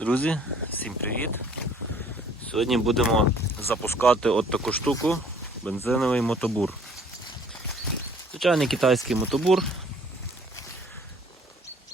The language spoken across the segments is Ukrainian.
Друзі, всім привіт! Сьогодні будемо запускати от таку штуку бензиновий мотобур. Звичайний китайський мотобур.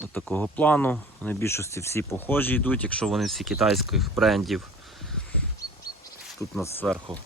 От такого плану. Вони в більшості всі похожі йдуть, якщо вони всі китайських брендів. Тут у нас зверху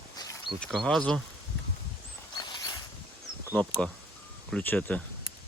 ручка газу, кнопка включити,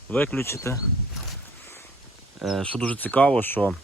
виключити. Е, Що дуже цікаво, що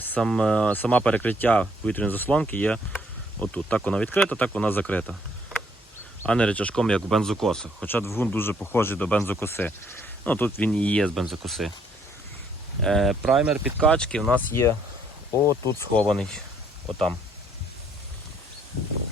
сам, е, сама перекриття повітряної заслонки є отут. Так вона відкрита, так вона закрита. А не речашком, як в бензокосах. Хоча двигун дуже похожий до бензокоси. Ну, Тут він і є з бензокоси. Е, праймер підкачки у нас є отут схований. Отам.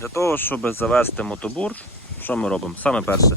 Для того, щоб завести мотобур, що ми робимо? Саме перше.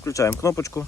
Включаємо кнопочку.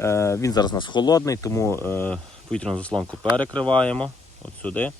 Е, він зараз у нас холодний, тому е, повітряну заслонку перекриваємо от сюди.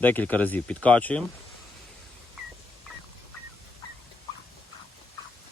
Декілька разів підкачуємо.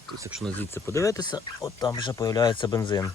Тобто, якщо звідси подивитися, от там вже з'являється бензин.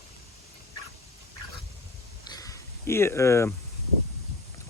І е,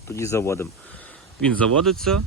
тоді заводимо. Він заводиться,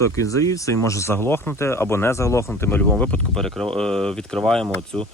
як він завівся, він може заглохнути або не заглохнути. Ми в будь-якому випадку перекрив... е, відкриваємо цю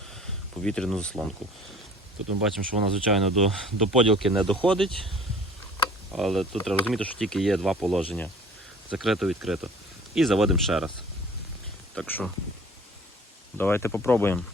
повітряну заслонку. Тут ми бачимо, що вона, звичайно, до, до поділки не доходить. Але тут треба розуміти, що тільки є два положення. Закрито-відкрито. І заводимо ще раз. Так що давайте попробуємо.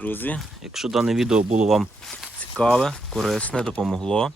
Друзі, якщо дане відео було вам цікаве, корисне, допомогло,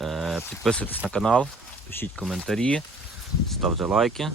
е, підписуйтесь на канал, пишіть коментарі, ставте лайки.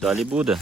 Далі буде.